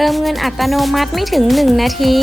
เติมเงินอัตโนมัติไม่ถึง 1 นาที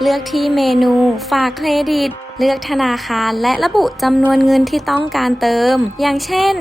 เลือกที่เมนูฝากเครดิต เลือกธนาคารและระบุจำนวนเงินที่ต้องการเติม อย่างเช่น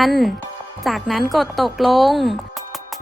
1,000 จากนั้นกดตกลง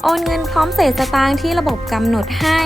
โอนเงินพร้อมเศษสตางค์ที่ระบบกำหนดให้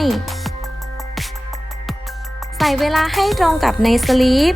ใส่เวลาให้ตรงกับในสลิป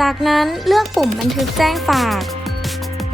จากนั้นเลือกปุ่มบันทึกแจ้งฝาก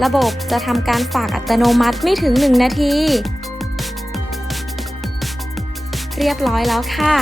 ระบบจะทำการฝากอัตโนมัติไม่ถึง 1 นาที เรียบร้อยแล้วค่ะ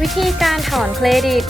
วิธีการถอนเครดิต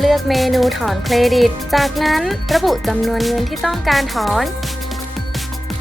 เลือกเมนูถอนเครดิต จากนั้นระบุจำนวนเงินที่ต้องการถอน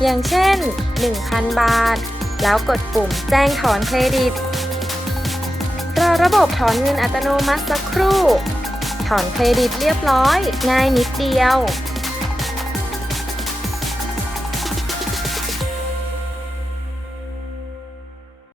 อย่างเช่น 1,000 บาท แล้วกดปุ่มแจ้งถอนเครดิตรอระบบถอนเงินอัตโนมัติสักครู่ ถอนเครดิตเรียบร้อย ง่ายนิดเดียว